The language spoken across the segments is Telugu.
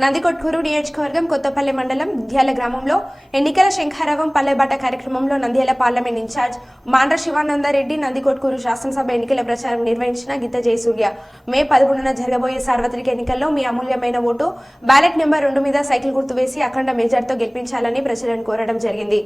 నందికొట్కూరు నియోజకవర్గం కొత్తపల్లి మండలం విద్యాల గ్రామంలో ఎన్నికల శంఖారావం పల్లెబాట కార్యక్రమంలో Nandyal parliament in charge Mandra Sivananda Reddy Nandikotkur శాసనసభ ఎన్నికల ప్రచారం నిర్వహించిన గీత జయసూర్య. మే పదకొండున జరగబోయే సార్వత్రిక ఎన్నికల్లో మీ అమూల్యమైన ఓటు బ్యాలెట్ నెంబర్ రెండు మీద సైకిల్ గుర్తు వేసి అఖండ మేజర్తో గెలిపించాలని ప్రజలను కోరడం జరిగింది.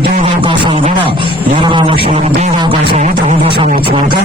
ఉద్యోగావకాశాలు కూడా ఇరవై లక్షల ఉద్యోగావకాశాలు తెలుగుదేశం వచ్చినాక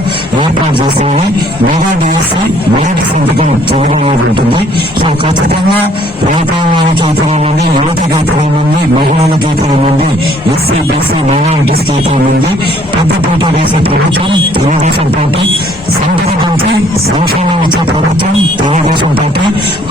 ఏర్పాటు చేసింది. మెగా డిఎస్సి మొదటి సంతకం చేయడం ఉంటుంది. సో ఖచ్చితంగా రైతాంగానికి అయితేనే ఉంది యువతకి అయితేనే ఉంది మహిళలకి అయితేనే ఉంది ఎస్సీ బీసీ మైనారిటీస్కి అయితేనే ఉంది పెద్ద పోటీ వేసే ప్రభుత్వం తెలుగుదేశం పార్టీ. సంపద పెంచి సంక్షేమం ఇచ్చే ప్రభుత్వం తెలుగుదేశం పార్టీ.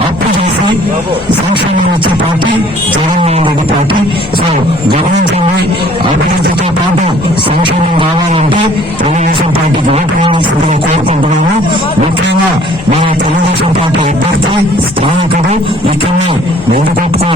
అప్పు చేసి సంక్షేమం ఇచ్చే party Jaganmohan Reddy party. So గమనించండి తెలుగుదేశం పార్టీకి ఓటు కోరుకుంటున్నాము ముఖ్యంగా మన తెలుగుదేశం పార్టీ అభ్యర్థి స్థానికుడు ఇక్కడనే నిండుకొట్టుకో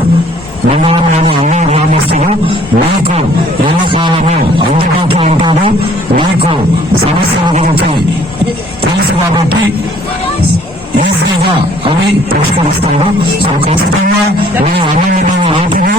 మండలంలోని అన్ని గ్రామస్తులు మీకు ఎల్లకాలము అందుబాటులో ఉంటాడు మీకు సమస్యల గురించి తెలుసు కాబట్టి ఈజీగా అవి పరిష్కరిస్తాడు సో ఖచ్చితంగా మీ అమూల్యమైన ఓటును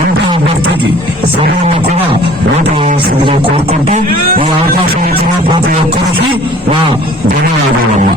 ఎంపీ అభ్యర్థికి సభలో కూడా ఓటు వేయాల్సిందిగా కోరుకుంటూ ఈ అవకాశం ఇచ్చిన ప్రతి ఒక్కరికి నా ధన్యవాదాలమ్మా